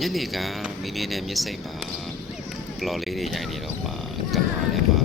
ညနေကမီလီနဲ့မြစ်စိတ်မှာဘလော်လေးတွေရိုက်နေတော့မှကမားလည်းမှာ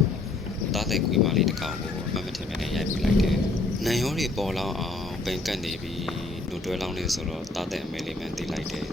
တားတဲ့ခွေးမလေးတစ်ကောင်ကိုအမှတ်မထင်မနဲ့ရိုက်ပြလိုက်တယ်။နန်ရောတွေပေါ်လောင်းအောင်ပင်ကတ်နေပြီးလူတွဲလောင်းနေဆိုတော့တားတဲ့အမေလေးမှန်သိလိုက်တယ်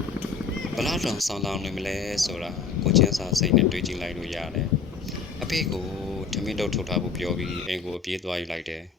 ။ဘလောက်တောင်ဆောင်းလောင်းနေမလဲဆိုတာကိုချင်းစာစိတ်နဲ့တွေးကြည့်လိုက်လို့ရတယ်။အဖေကိုထမင်းတုပ်ထုတ်ထားဖို့ပြောပြီးအိမ်ကိုအပြေးသွားယူလိုက်တယ်။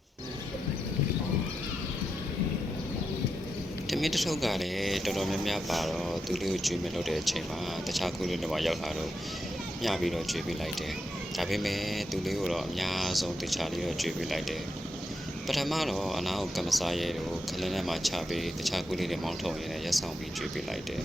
တ မင်တစ်ထုပ်ကလည်းတော်တော်များများပါတော့သူလေးကိုကျွေးမလို့တဲ့အချိန်မှာတခြားခုလေးတွေမှာရောက်လာတော့ညပြီးတော့ကျွေးပေးလိုက်တယ်။ဒါပေမဲ့သူလေးကိုတော့အများဆုံးတခြားလေးတော့ကျွေးပေးလိုက်တယ်။ပထမတော့အနာကိုကမ္မစားရဲတော့ခလန်းထဲမှာချပြီးတခြားခုလေးတွေမောင်းထုတ်ရင်းနဲ့ရက်ဆောင်ပြီးကျွေးပေးလိုက်တယ်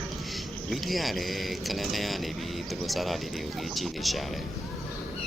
။မိလေးကလည်းခလန်းထဲကနေပြီးသူတို့စားတာလေးတွေကိုကြီးကြည့်နေရှာတယ်။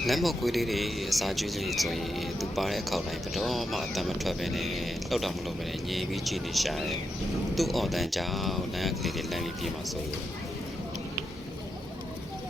လမ်းမော်ကွေးလေးတွေအစာကျွေးကျွေးဆိုရင်သူပါတဲ့ခေါက်တိုင်းဘယ်တော့မှအတမ်းမထွက်ပဲနဲ့လှုပ်တော့မလို့ပဲနဲ့ညင်ပြီးကြည့်နေရှာတယ်။သူ့အော်တန်ကြောင့်လမ်းကလေးတွေလမ်းပြီးပြေးမှဆိုလို့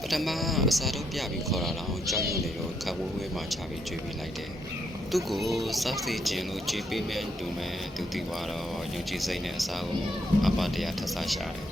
ပထမအစာတော့ပြပြီးခေါ်လာတော့ကြောက်ရွံ့နေတော့ခက်ဝဲဝဲမှချပြီးကြွေးပြီးလိုက်တယ်။သူ့ကိုစားစီခြင်းလို့ကြွေးပေးမယ်တူမယ်သူတီွားတော့ယုံကြည်စိတ်နဲ့အစာကိုအပတရားထပ်ဆရှာတယ်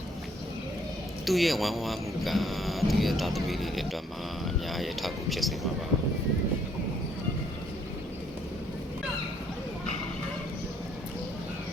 ။သူ့ရဲ့ဝမ်းဝမ်းမှုကသူ့ရဲ့သားသမီး တာမှာအများကြီးအထောက်အကူဖြစ်စေမှာပါ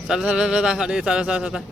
စားစားစားစားဟာလေးစားစားစားစား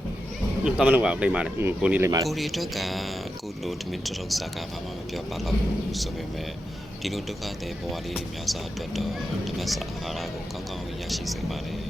တမလို့ကလိမ့်ပါလေ။ကိုနီလိမ့်ပါလေ။ကိုရီအတွက်ကအခုလိုတမင်တရုတ်စားကဘာမှမပြောပါတော့ဘူးဆိုပေမဲ့ဒီလိုဒုက္ခတဲ့ဘဝလေးတွေများစွာအတွက်တော့တမက်စာအာဟာရကိုကောင်းကောင်းရရှိစေပါတယ်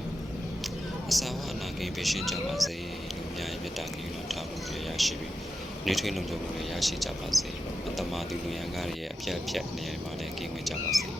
။အစာဝအနာဂိမ်းပေးရှင်းကြပါစေလို့များရဲ့မေတ္တာကရုဏာထားဖို့ရရှိပြီး နေထွေးလုံခြုံမှုတွေရရှိကြပါစေအတ္တမသူလူရန်ကားတွေရဲ့အပြတ်အဖြတ်နေရာမှာလည်းကင်းဝေးကြပါစေ